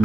Oh,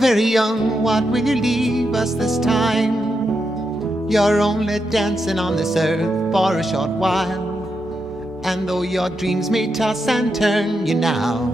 very young, what will you leave us this time? You're only dancing on this earth for a short while. And though your dreams may toss and turn you now,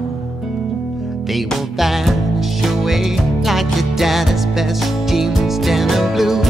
they will vanish away like your daddy's best jeans, denim blue,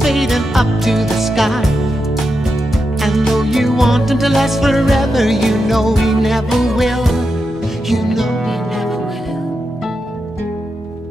fading up to the sky. And though you want them to last forever, you know we never will. You know we never will.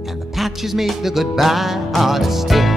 And the patches make the goodbye harder still.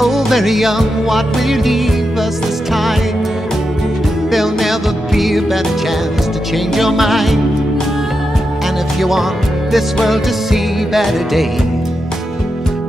Oh, very young, what will you time? There'll never be a better chance to change your mind. And if you want this world to see better days,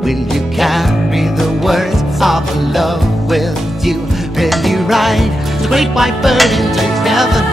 will you carry the words of love with you? Will you ride the great white bird into heaven?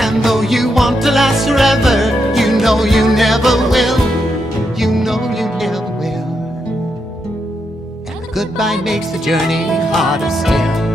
And though you want to last forever, you know you never will. You know you never will. And goodbye makes the journey harder still.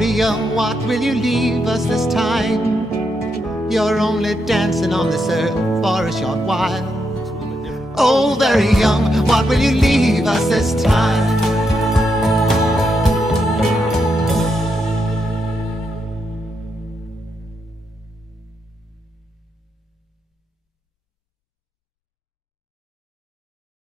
What will you leave us this time? You're only dancing on this earth for a short while. Oh, very young, what will you leave us this time?